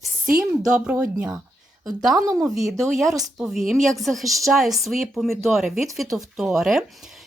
Всім доброго дня! В даному відео я розповім, як захищаю свої помідори від фітовтори,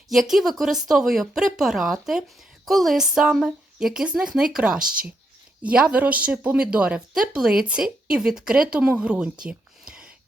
які використовую препарати, коли саме, які з них найкращі. Я вирощую помідори в теплиці і в відкритому ґрунті.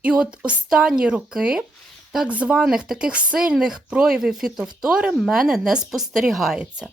І от останні роки так званих таких сильних проявів фітовтори в мене не спостерігається.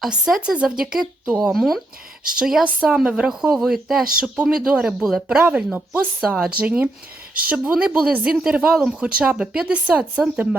А все це завдяки тому, що я саме враховую те, що помідори були правильно посаджені, щоб вони були з інтервалом хоча б 50 см,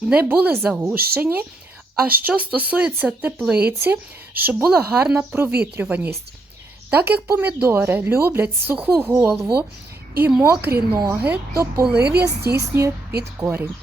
не були загущені. А що стосується теплиці, щоб була гарна провітрюваність. Так як помідори люблять суху голову і мокрі ноги, то полив я здійснюю під корінь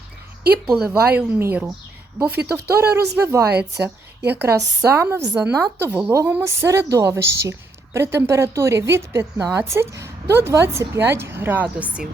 і поливаю в міру, бо фітовтора розвивається якраз саме в занадто вологому середовищі при температурі від 15 до 25 градусів.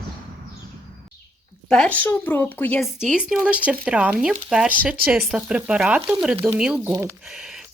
Першу обробку я здійснювала ще в травні в перших числах препаратом Redomil Gold.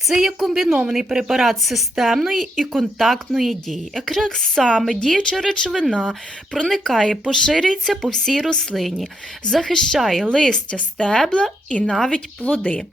Це є комбінований препарат системної і контактної дії. Якраз саме діюча речовина проникає, поширюється по всій рослині, захищає листя, стебла і навіть плоди.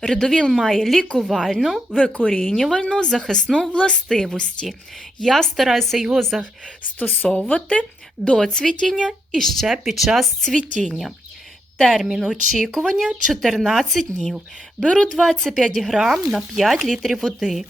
Редовіл має лікувальну, викорінювальну, захисну властивості. Я стараюся його застосовувати до цвітіння і ще під час цвітіння. Термін очікування 14 днів. Беру 25 грам на 5 літрів води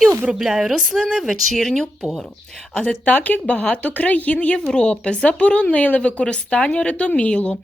і обробляю рослини в вечірню пору. Але так як багато країн Європи заборонили використання редомілу,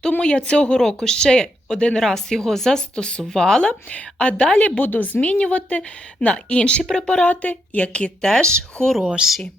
тому я цього року ще один раз його застосувала, а далі буду змінювати на інші препарати, які теж хороші.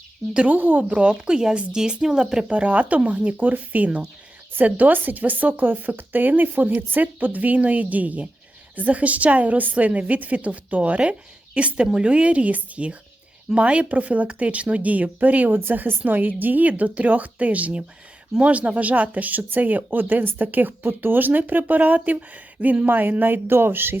Другу обробку я здійснювала препаратом Магнікур Фіно. Це досить високоефективний фунгіцид подвійної дії. Захищає рослини від фітовтори і стимулює ріст їх. Має профілактичну дію період захисної дії до трьох тижнів. Можна вважати, що це є один з таких потужних препаратів. Він має найдовший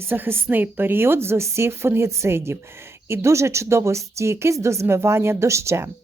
захисний період з усіх фунгіцидів і дуже чудову стійкість до змивання дощем.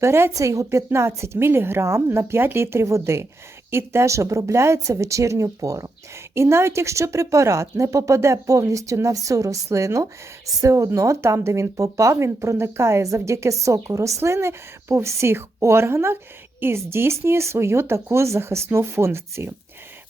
Береться його 15 мг на 5 літрів води і теж обробляється вечірню пору. І навіть якщо препарат не попаде повністю на всю рослину, все одно там, де він попав, він проникає завдяки соку рослини по всіх органах і здійснює свою таку захисну функцію.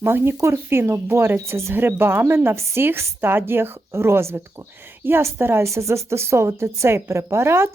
Магнікур фіно бореться з грибами на всіх стадіях розвитку. Я стараюся застосовувати цей препарат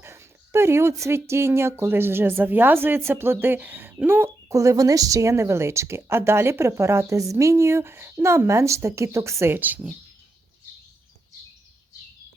період цвітіння, коли вже зав'язуються плоди, ну, коли вони ще є невеличкі. А далі препарати змінюю на менш такі токсичні.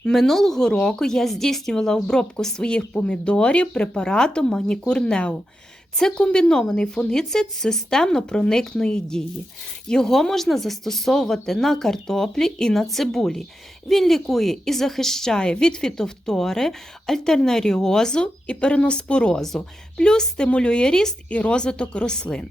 Минулого року я здійснювала обробку своїх помідорів препаратом Манікурнео. Нео. Це комбінований фунгіцид системно-проникної дії. Його можна застосовувати на картоплі і на цибулі. Він лікує і захищає від фітовтори, альтернаріозу і переноспорозу, плюс стимулює ріст і розвиток рослин.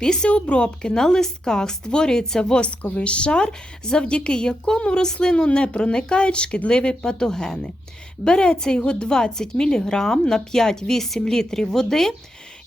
Після обробки на листках створюється восковий шар, завдяки якому в рослину не проникають шкідливі патогени. Береться його 20 мг на 5-8 літрів води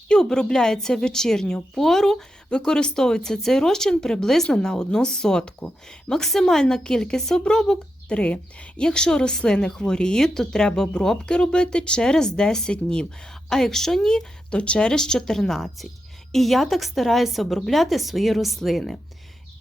і обробляється вечірню пору. Використовується цей розчин приблизно на одну сотку. Максимальна кількість обробок 3. Якщо рослини хворіють, то треба обробки робити через 10 днів, а якщо ні, то через 14. І я так стараюся обробляти свої рослини.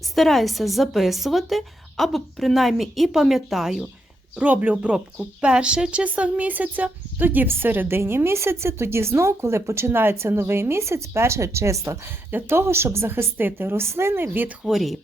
Стараюся записувати або принаймні і пам'ятаю. Роблю обробку в перших числах місяця, тоді в середині місяця, тоді знову, коли починається новий місяць, перше число, для того, щоб захистити рослини від хворіб.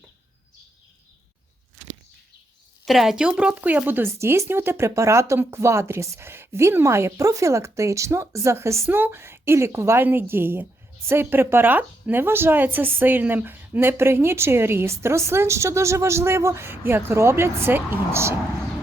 Третю обробку я буду здійснювати препаратом Квадріс. Він має профілактичну, захисну і лікувальні дії. Цей препарат не вважається сильним, не пригнічує ріст рослин, що дуже важливо, як роблять це інші.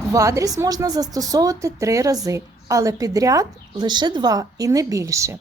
Квадріс можна застосовувати три рази, але підряд лише два і не більше.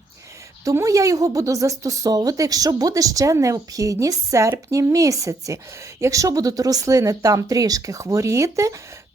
Тому я його буду застосовувати, якщо буде ще необхідність серпні місяці. Якщо будуть рослини там трішки хворіти,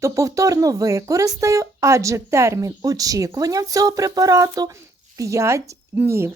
то повторно використаю, адже термін очікування цього препарату 5 днів.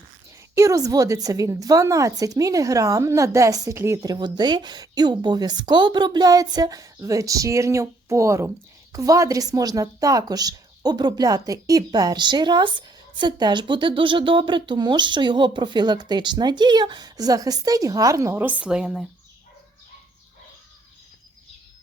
І розводиться він 12 мг на 10 літрів води і обов'язково обробляється вечірню пору. Квадріс можна також обробляти і перший раз. Це теж буде дуже добре, тому що його профілактична дія захистить гарно рослини.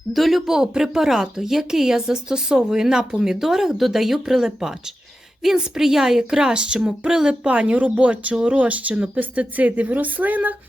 До любого препарату, який я застосовую на помідорах, додаю прилипач. Він сприяє кращому прилипанню робочого розчину пестицидів в рослинах,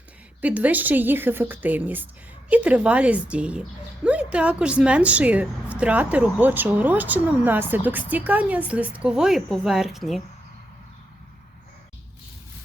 підвищує їх ефективність і тривалість дії. Ну і також зменшує втрати робочого розчину внаслідок стікання з листкової поверхні.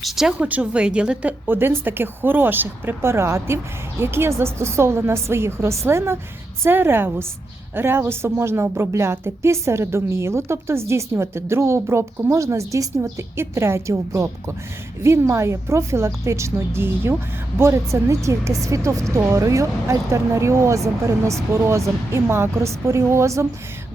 Ще хочу виділити один з таких хороших препаратів, який я застосовувала на своїх рослинах, це ревус. Ревусом можна обробляти після редомілу, тобто здійснювати другу обробку, можна здійснювати і третю обробку. Він має профілактичну дію, бореться не тільки з фітофторою, альтернаріозом, переноспорозом і макроспоріозом.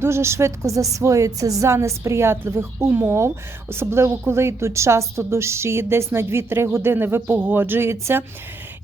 Дуже швидко засвоюється за несприятливих умов, особливо коли йдуть часто дощі, десь на 2-3 години випогоджується.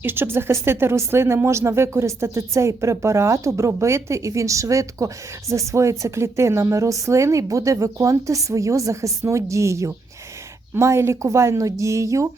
І щоб захистити рослини, можна використати цей препарат, обробити, і він швидко засвоїться клітинами рослини і буде виконувати свою захисну дію. Має лікувальну дію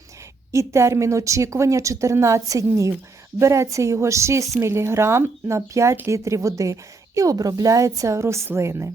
і термін очікування 14 днів. Береться його 6 мг на 5 літрів води і обробляються рослини.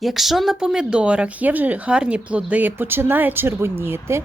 Якщо на помідорах є вже гарні плоди, починає червоніти,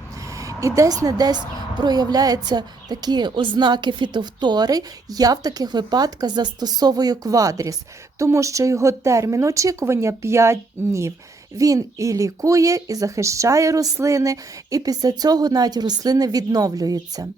і десь не десь проявляються такі ознаки фітофтори, я в таких випадках застосовую квадріс, тому що його термін очікування 5 днів. Він і лікує, і захищає рослини, і після цього навіть рослини відновлюються.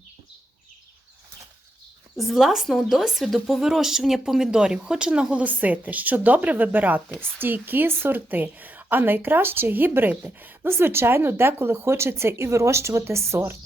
З власного досвіду по вирощуванню помідорів хочу наголосити, що добре вибирати стійкі сорти, а найкраще гібриди. Ну, звичайно, деколи хочеться і вирощувати сорт.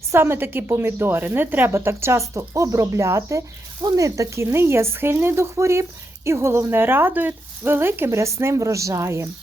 Саме такі помідори не треба так часто обробляти, вони такі не є схильні до хворіб і головне радують великим рясним врожаєм.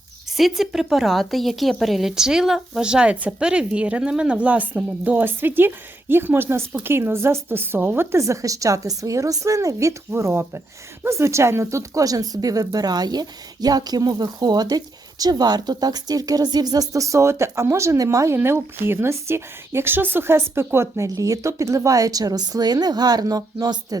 Всі ці препарати, які я перелічила, вважаються перевіреними на власному досвіді. Їх можна спокійно застосовувати, захищати свої рослини від хвороби. Ну, звичайно, тут кожен собі вибирає, як йому виходить, чи варто так стільки разів застосовувати, а може немає необхідності. Якщо сухе спекотне літо, підливаючи рослини, гарно носити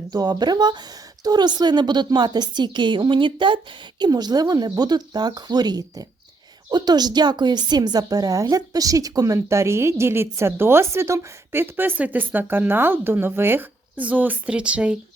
добрива, то рослини будуть мати стійкий імунітет і, можливо, не будуть так хворіти. Отож, дякую всім за перегляд. Пишіть коментарі, діліться досвідом, підписуйтесь на канал. До нових зустрічей!